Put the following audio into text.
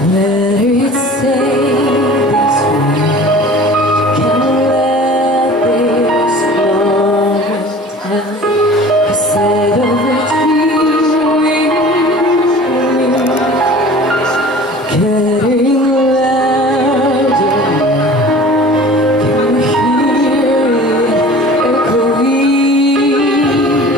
Better it say